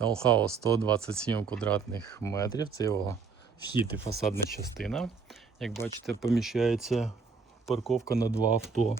Таунхаус 127 квадратних метрів. Це його вхід і фасадна частина. Як бачите, поміщається парковка на два авто.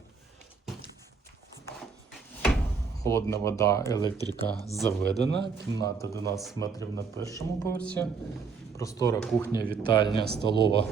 Холодна вода, електрика заведена. Кімната 12 метрів на першому поверсі. Простора кухня, вітальня, столова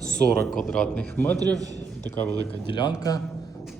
40 квадратних метрів. Така велика ділянка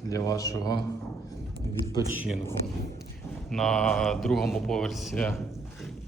для вашого відпочинку. На другому поверсі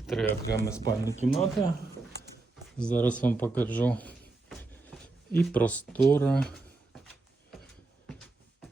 три окремі спальні кімнати. Зараз вам покажу. І простора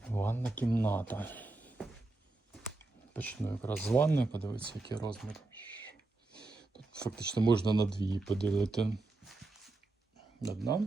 ванна кімната. Почну якраз з ванної, подивитися, який розмір. Тут фактично можна на дві поділити. Одна,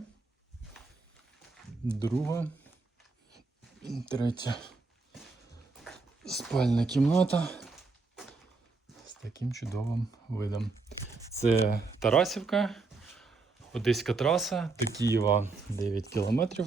друга, третя спальна кімната таким чудовим видом. Це Тарасівка, Одеська траса до Києва 9 кілометрів.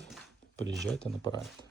Приїжджайте на перегляд.